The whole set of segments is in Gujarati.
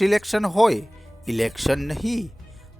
સિલેક્શન હોય ઇલેક્શન નહીં.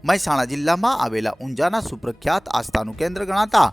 મહેસાણા જિલ્લામાં આવેલા ઊંઝાના સુપ્રખ્યાત આસ્થાનું કેન્દ્ર ગણાતા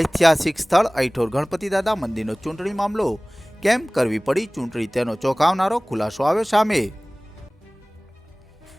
ઐતિહાસિક સ્થળ ઐઠોર ગણપતિ દાદા મંદિરનો ચૂંટણી મામલો. કેમ કરવી પડી ચૂંટણી તેનો ચોંકાવનારો ખુલાસો આવ્યો સામે.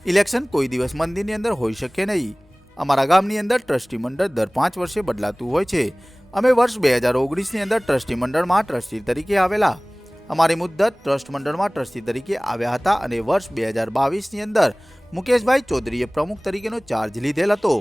ઇલેક્શન કોઈ દિવસ મંદિરની અંદર હોઈ શકે નહીં. અમારા ગામની અંદર ટ્રસ્ટી મંડળ દર પાંચ વર્ષે બદલાતું હોય છે. અમે વર્ષ બે હજાર ઓગણીસની અંદર ટ્રસ્ટી મંડળમાં ટ્રસ્ટી તરીકે આવેલા. અમારી મુદ્દત ટ્રસ્ટ મંડળમાં ટ્રસ્ટી તરીકે આવ્યા હતા અને વર્ષ બે હજાર બાવીસની અંદર મુકેશભાઈ ચૌધરીએ પ્રમુખ તરીકેનો ચાર્જ લીધેલ હતો.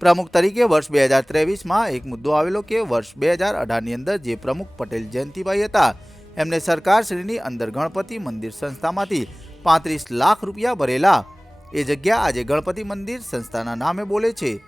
પ્રમુખ તરીકે વર્ષ બે હજાર ત્રેવીસમાં એક મુદ્દો આવેલો કે વર્ષ બે હજાર અઢારની અંદર જે પ્રમુખ પટેલ જયંતિભાઈ હતા, એમને સરકારશ્રીની અંદર ગણપતિ મંદિર સંસ્થામાંથી પાંત્રીસ લાખ રૂપિયા ભરેલા. એ જગ્યા આજે ગણપતિ મંદિર સંસ્થાના નામે બોલે છે.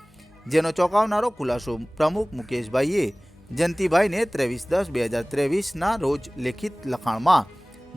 જેનો ચોંકાવનારો ખુલાસો પ્રમુખ મુકેશભાઈએ જયંતિભાઈને ત્રેવીસ દસ બે હજાર ત્રેવીસના રોજ લેખિત લખાણમાં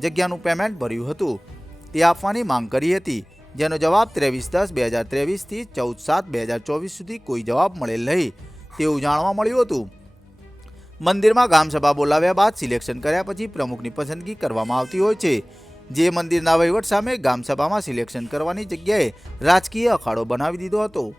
જગ્યાનું પેમેન્ટ ભર્યું હતું. તે આપવાની માંગ કરી હતી. જેનો જવાબ ત્રેવીસ દસ બે હજાર ત્રેવીસથી ચૌદ સાત બે હજાર ચોવીસ સુધી કોઈ જવાબ મળેલ નહીં. તેવું જાણવા મળ્યું હતું. મંદિરમાં ગામસભા બોલાવ્યા બાદ સિલેક્શન કર્યા પછી પ્રમુખની પસંદગી કરવામાં આવતી હોય છે. જે મંદિરના વહીવટ સામે ગામસભામાં સિલેક્શન કરવાની જગ્યાએ રાજકીય અખાડો બનાવી દીધો હતો.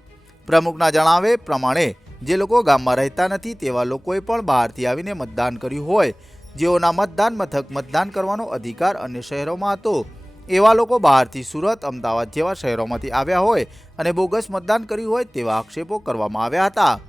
પ્રમુખના જણાવે પ્રમાણે જે લોકો ગામમાં રહેતા નથી તેવા લોકોએ પણ બહારથી આવીને મતદાન કર્યું હોય. જેઓના મતદાન મથક મતદાન કરવાનો અધિકાર અન્ય શહેરોમાં હતો. એવા લોકો બહારથી સુરત, અમદાવાદ જેવા શહેરોમાંથી આવ્યા હોય અને બોગસ મતદાન કર્યું હોય તેવા આક્ષેપો કરવામાં આવ્યા હતા.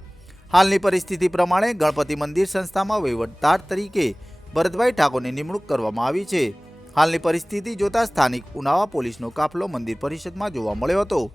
હાલની પરિસ્થિતિ પ્રમાણે ગણપતિ મંદિર સંસ્થામાં વહીવટદાર તરીકે ભરતભાઈ ઠાકોરની નિમણૂક કરવામાં આવી છે. હાલની પરિસ્થિતિ જોતા સ્થાનિક ઉનાવા પોલીસનો કાફલો મંદિર પરિષદમાં જોવા મળ્યો હતો.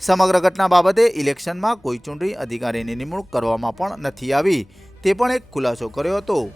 સમગ્ર ઘટના બાબતે ઇલેક્શનમાં કોઈ ચૂંટણી અધિકારીની નિમણૂક કરવામાં પણ નથી આવી. તે પણ એક ખુલાસો કર્યો હતો.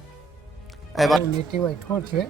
નેટિવ અઠોર છે.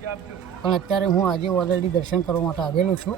પણ અત્યારે હું આજે ઓલરેડી દર્શન કરવા માટે આવેલો છું.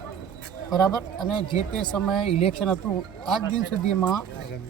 બરાબર? અને જે તે સમયે ઇલેક્શન હતું આજ દિન સુધીમાં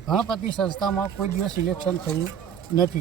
ગણપતિ સંસ્થામાં કોઈ દિવસ ઇલેક્શન થયું નથી.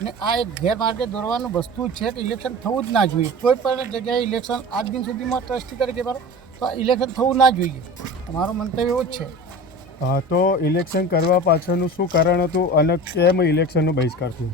અને આ એક ગેરમાર્ગે દોરવાનું વસ્તુ છે કે ઇલેક્શન થવું જ ના જોઈએ. કોઈ પણ જગ્યાએ ઇલેક્શન આજ દિન સુધીમાં ટ્રસ્ટી તરીકે બરાબર તો આ ઇલેક્શન થવું ના જોઈએ. મારું મંતવ્ય એવું જ છે. તો ઇલેક્શન કરવા પાછળનું શું કારણ હતું અને કેમ ઇલેક્શનનો બહિષ્કાર થયો?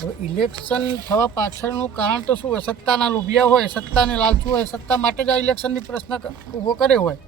હવે ઇલેક્શન થવા પાછળનું કારણ તો શું હોય? સત્તાના લોભિયા હોય, સત્તાને લાલચું હોય, સત્તા માટે જ આ ઇલેક્શનની પ્રશ્ન ઊભો કર્યો હોય.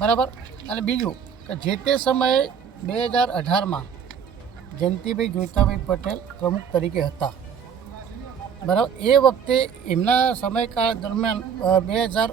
બરાબર? અને બીજું કે જે તે સમયે બે હજાર અઢારમાં જયંતિભાઈ જોઈતાભાઈ પટેલ પ્રમુખ તરીકે હતા. બરાબર? એ વખતે એમના સમયકાળ દરમિયાન બે હજાર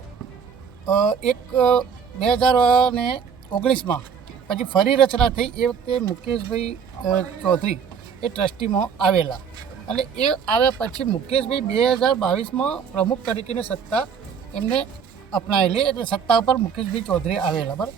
એક બે હજાર ને ઓગણીસમાં પછી ફરી રચના થઈ. એ વખતે મુકેશભાઈ ચૌધરી એ ટ્રસ્ટીમાં આવેલા. અને એ આવ્યા પછી મુકેશભાઈ બે હજાર બાવીસમાં પ્રમુખ તરીકેની સત્તા એમને અપનાવેલી. એટલે સત્તા ઉપર મુકેશભાઈ ચૌધરી આવેલા. બરાબર?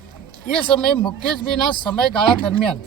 એ સમયે મુકેશભાઈના સમયગાળા દરમિયાન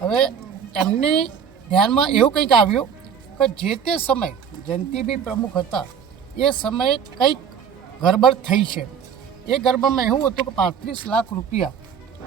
હવે એમની ધ્યાનમાં એવું કંઈક આવ્યું કે જે તે સમય જયંતિભાઈ પ્રમુખ હતા, એ સમયે કંઈક ગરબડ થઈ છે. એ ગરબડમાં એવું હતું કે પાંત્રીસ લાખ રૂપિયા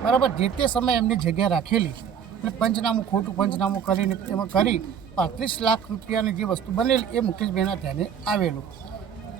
બરાબર, જે તે સમયે એમની જગ્યા રાખેલી અને પંચનામું ખોટું પંચનામું કરીને એમાં કરી પાંત્રીસ લાખ રૂપિયાની જે વસ્તુ બનેલી એ મુકેશભાઈના ધ્યાને આવેલું.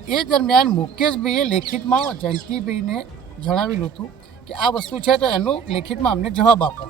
એ દરમિયાન મુકેશભાઈએ લેખિતમાં જયંતિભાઈને જણાવેલું હતું કે આ વસ્તુ છે તો એનો લેખિતમાં અમને જવાબ આપો.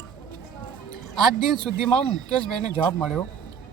આજ દિન સુધીમાં મુકેશભાઈને જવાબ મળ્યો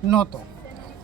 નહોતો.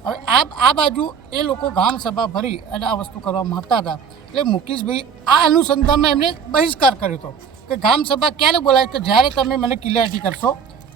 હવે આ આ બાજુ એ લોકો ગામ સભા ભરી અને આ વસ્તુ કરવા માંગતા હતા. એટલે મુકેશભાઈ આ અનુસંધાનમાં એમને બહિષ્કાર કર્યો હતો. કે ગ્રામ સભા ક્યારે બોલાય? કે જ્યારે તમે મને ક્લિયરિટી કરશો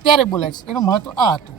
ત્યારે બોલાવીશ એનું મહત્વ આ હતું.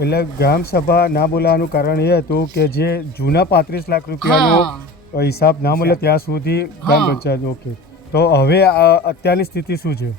એટલે ગ્રામ સભા ના બોલાવાનું કારણ એ હતું કે જે જૂના પાંત્રીસ લાખ રૂપિયાનો હિસાબ ના મળે ત્યાં સુધી ગ્રામ પંચાયત ઓકે. તો હવે અત્યારની સ્થિતિ શું છે?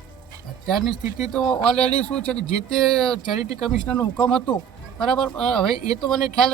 અત્યારની સ્થિતિ તો ઓલરેડી શું છે કે જે તે ચેરિટી કમિશનરનો હુકમ હતો બરાબર? હવે એ તો મને ખ્યાલ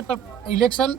ઇલેક્શન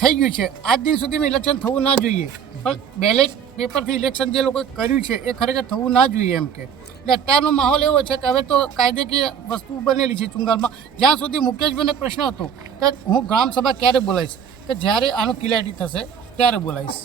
થઈ ગયું છે. આજ દિન સુધીમાં ઇલેક્શન થવું ના જોઈએ. પણ બેલેટ પેપરથી ઇલેક્શન જે લોકોએ કર્યું છે, એ ખરેખર થવું ના જોઈએ એમ કે. એટલે અત્યારનો માહોલ એવો છે કે હવે તો કાયદેકીય વસ્તુ બનેલી છે ચુંગાલમાં. જ્યાં સુધી મુકેશભાઈને પ્રશ્ન હતો કે હું ગ્રામસભા ક્યારે બોલાવીશ, કે જ્યારે આનું કિલાટી થશે ત્યારે બોલાવીશ.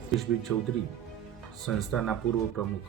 મુકેશભાઈ ચૌધરી સંસ્થાના પૂર્વ પ્રમુખ.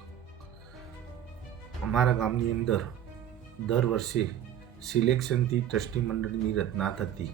અમારા ગામની અંદર દર વર્ષે સિલેક્શનથી ટ્રસ્ટી મંડળની રચના થતી.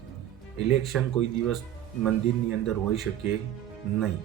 ઇલેક્શન કોઈ દિવસ મંદિરની અંદર હોઈ શકે નહીં.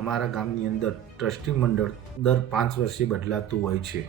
અમારા ગામની અંદર ટ્રસ્ટી મંડળ દર પાંચ વર્ષે બદલાતું હોય છે.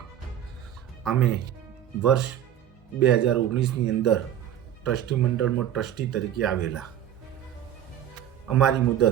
અમે વર્ષ બે હજાર ઓગણીસની અંદર ટ્રસ્ટી મંડળમાં ટ્રસ્ટી તરીકે આવેલા. અમારી મુદત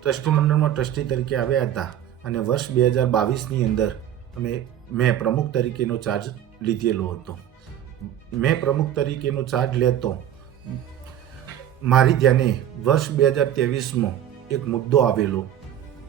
ટ્રસ્ટી મંડળમાં ટ્રસ્ટી તરીકે આવ્યા હતા અને વર્ષ બે હજાર બાવીસની અંદર અમે, મેં પ્રમુખ તરીકેનો ચાર્જ લીધેલો હતો. મેં પ્રમુખ તરીકેનો ચાર્જ લેતો મારી ધ્યાને વર્ષ બે હજાર ત્રેવીસમાં એક મુદ્દો આવેલો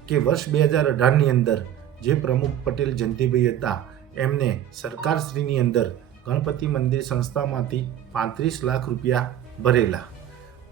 કે વર્ષ બે હજાર અઢારની અંદર જે પ્રમુખ પટેલ જયંતિભાઈ હતા, એમને સરકારશ્રીની અંદર ગણપતિ મંદિર સંસ્થામાંથી પાંત્રીસ લાખ રૂપિયા ભરેલા.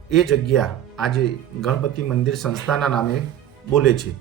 એ જગ્યા આજે ગણપતિ મંદિર સંસ્થાના નામે બોલે છે.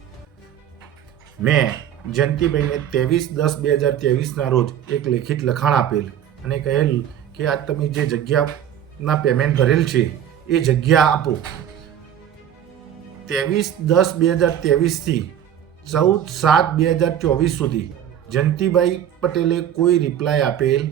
મેં જયંતિભાઈને ત્રેવીસ દસ બે હજાર ત્રેવીસના રોજ એક લેખિત લખાણ આપેલ અને કહેલ કે આ તમે જે જગ્યાના પેમેન્ટ ભરેલ છે, એ જગ્યા આપો. ત્રેવીસ દસ બે હજાર ત્રેવીસથી ચૌદ સાત બે હજાર ચોવીસ સુધી જયંતિભાઈ પટેલે કોઈ રિપ્લાય આપેલ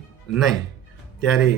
નહીં. ત્યારે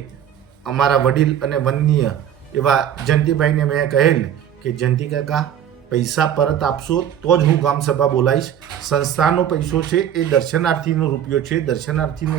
અમારા વડીલ અને વન્ય એવા જયંતિભાઈને મેં કહેલ કે, જયંતિ કાકા, પૈસા પરત આપશો તો જ હું ગ્રામસભા બોલાવીશ. સંસ્થાનો પૈસો છે એ દર્શનાર્થીનો રૂપિયો છે. દર્શનાર્થીનો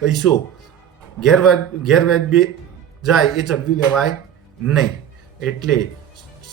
પૈસો ગેરવાજ ગેરવાજબી જાય એ ચલવી લેવાય નહીં. એટલે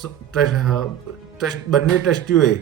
ટ્રસ્ટ- બંને ટ્રસ્ટીઓએ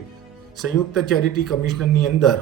સંયુક્ત ચેરિટી કમિશનરની અંદર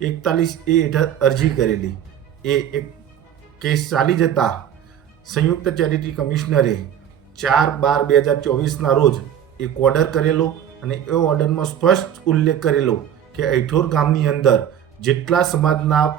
એકતાલીસ એ હેઠળ અરજી કરેલી. એ એક કેસ ચાલી જતા સંયુક્ત ચેરિટી કમિશનરે ચાર બાર બે હજાર ચોવીસના રોજ એક ઓર્ડર કરેલો અને એ ઓર્ડરમાં સ્પષ્ટ ઉલ્લેખ કરેલો કે ઐઠોર ગામની અંદર જેટલા સમાજના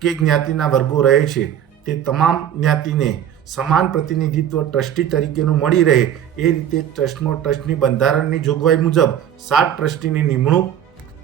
કે જ્ઞાતિના વર્ગો રહે છે તે તમામ જ્ઞાતિને સમાન પ્રતિનિધિત્વ ટ્રસ્ટી તરીકેનું મળી રહે એ રીતે ટ્રસ્ટમાં ટ્રસ્ટની બંધારણની જોગવાઈ મુજબ સાત ટ્રસ્ટીની નિમણૂક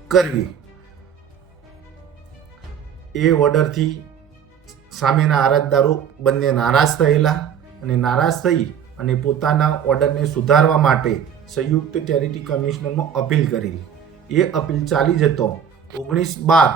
કરવી. એ ઓર્ડરથી સામેના આરાધદારો બંને નારાજ થયેલા અને નારાજ થઈ અને પોતાના ઓર્ડરને સુધારવા માટે સંયુક્ત ચેરિટી કમિશનરમાં અપીલ કરી. એ અપીલ ચાલી જતો ઓગણીસ બાર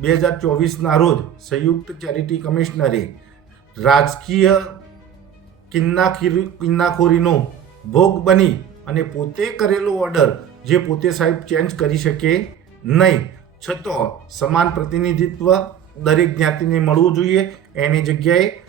બે હજાર ચોવીસના રોજ સંયુક્ત ચેરિટી કમિશનરે રાજકીય કિન્નાખીરી કિન્નાખોરીનો ભોગ બની અને પોતે કરેલો ઓર્ડર જે પોતે સાહેબ ચેન્જ કરી શકે નહીં. છતાં સમાન પ્રતિનિધિત્વ દરેક જ્ઞાતિને મળવું જોઈએ. એની જગ્યાએ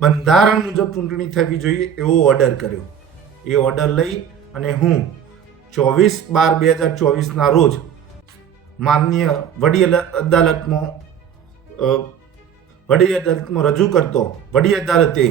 બંધારણ મુજબ ચૂંટણી થવી જોઈએ એવો ઓર્ડર કર્યો. એ ઓર્ડર લઈ અને હું ચોવીસ બાર બે હજાર ચોવીસના રોજ માનનીય વડી અદ- અદાલતમાં વડી અદાલતમાં રજૂ કરતો વડી અદાલતે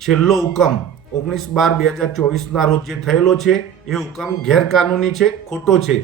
છેલ્લો હુકમ ઓગણીસ બાર બે હજાર ચોવીસના રોજ જે થયેલો છે, એ હુકમ ગેરકાનૂની છે, ખોટો છે.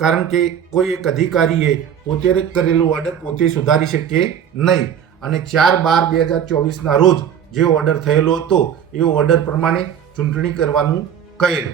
કારણ કે કોઈ એક અધિકારીએ પોતે કરેલો ઓર્ડર પોતે સુધારી શકે નહીં. અને ચાર બાર બે હજાર ચોવીસના રોજ જે ઓર્ડર થયેલો હતો, એ ઓર્ડર પ્રમાણે ચૂંટણી કરવાનું કહેલ.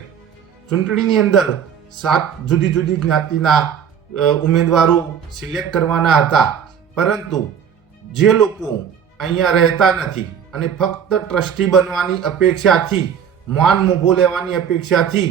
ચૂંટણીની અંદર સાત જુદી જુદી જ્ઞાતિના ઉમેદવારો સિલેક્ટ કરવાના હતા. પરંતુ જે લોકો અહીંયા રહેતા નથી અને ફક્ત ટ્રસ્ટી બનવાની અપેક્ષાથી, માન મોભો લેવાની અપેક્ષાથી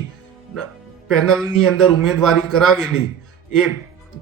પેનલની અંદર ઉમેદવારી કરાવેલી. એ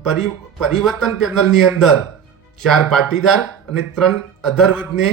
પરિ પરિવર્તન પેનલની અંદર ચાર પાટીદાર અને ત્રણ અધરવર્ગને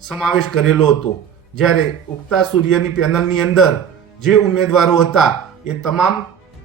સમાવેશ કરેલો હતો. જ્યારે ઉગતા સૂર્યની પેનલની અંદર જે ઉમેદવારો હતા એ તમામ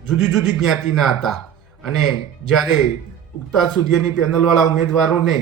જુદી જુદી જ્ઞાતિના હતા. અને જ્યારે ઉગતા સૂર્યની પેનલવાળા ઉમેદવારોને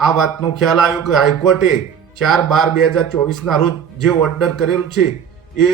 આ વાતનો ખ્યાલ આવ્યો કે હાઈકોર્ટે ચાર બાર બે હજાર ચોવીસના રોજ જે ઓર્ડર કરેલું છે, એ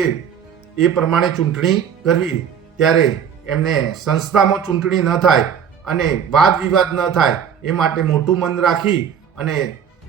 એ પ્રમાણે ચૂંટણી કરવી. ત્યારે એમને સંસ્થામાં ચૂંટણી ન થાય અને વાદ વિવાદ ન થાય એ માટે મોટું મન રાખી અને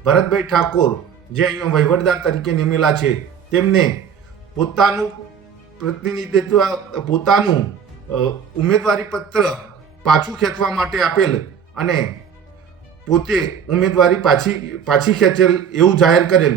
ભરતભાઈ ઠાકોર જે અહીંયા વહીવટદાર તરીકે નિમેલા છે, તેમને પોતાનું પ્રતિનિધિત્વ, પોતાનું ઉમેદવારી પત્ર પાછું ખેંચવા માટે આપેલ અને પોતે ઉમેદવારી પાછી પાછી ખેંચેલ એવું જાહેર કરેલ,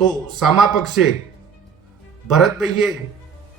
તો સામા પક્ષે ભરતભાઈએ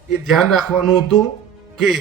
એ ધ્યાન રાખવાનું હતું કે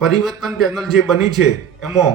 પરિવર્તન પેનલ જે બની છે, એમાં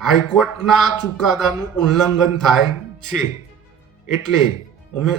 હાઈકોર્ટના ચુકાદાનું ઉલ્લંઘન થાય છે. એટલે ઉમે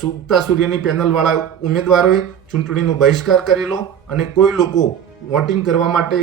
સુગતા સૂર્યની પેનલવાળા ઉમેદવારોએ ચૂંટણીનો બહિષ્કાર કરેલો અને કોઈ લોકો વોટિંગ કરવા માટે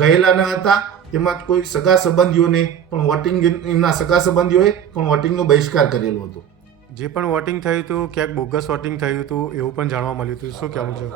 ગયેલા ન હતા. તેમજ કોઈ સગા સંબંધીઓને પણ વોટિંગ એમના સગા સંબંધીઓએ પણ વોટિંગનો બહિષ્કાર કરેલો હતો. જે પણ વોટિંગ થયું હતું ક્યાંક બોગસ વોટિંગ થયું હતું એવું પણ જાણવા મળ્યું હતું. શું કહેવું છે?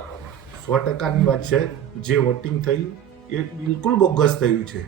સો ટકાની વાત છે. જે વોટિંગ થયું એ બિલકુલ બોગસ થયું છે.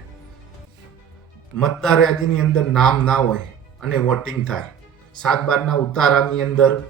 મતદાર યાદીની અંદર નામ ના હોય અને વોટિંગ થાય. સાત બારના ઉતારાની અંદર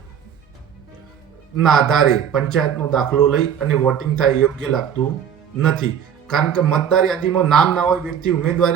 ના આધારે પંચાયતનો દાખલો લઈ અને વોટિંગ થાય યોગ્ય લાગતું નથી. કારણ કે મતદાર યાદીમાં નામ ના હોય વ્યક્તિ ઉમેદવાર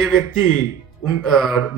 એ વ્યક્તિ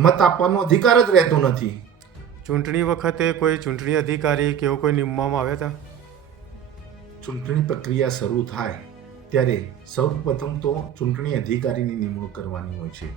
મત આપવાનો અધિકાર જ રહેતો નથી. ચૂંટણી વખતે કોઈ ચૂંટણી અધિકારી કે એવો કોઈ નિમવામાં આવ્યા હતા ચૂંટણી પ્રક્રિયા શરૂ થાય ત્યારે સૌપ્રથમ તો ચૂંટણી અધિકારીની નિમણૂક કરવાની હોય છે.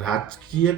રાજકીય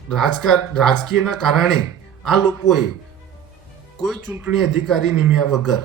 રાજકાર રાજકીયના કારણે આ લોકોએ કોઈ ચૂંટણી અધિકારી નિમ્યા વગર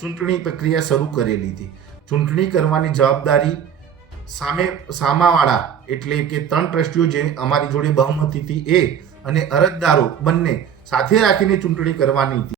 ચૂંટણી પ્રક્રિયા શરૂ કરેલી હતી. ચૂંટણી કરવાની જવાબદારી સામે, સામાવાળા એટલે કે ત્રણ ટ્રસ્ટીઓ જે અમારી જોડે બહુમતી હતી એ અને અરજદારો બંને સાથે રાખીને ચૂંટણી કરવાની હતી.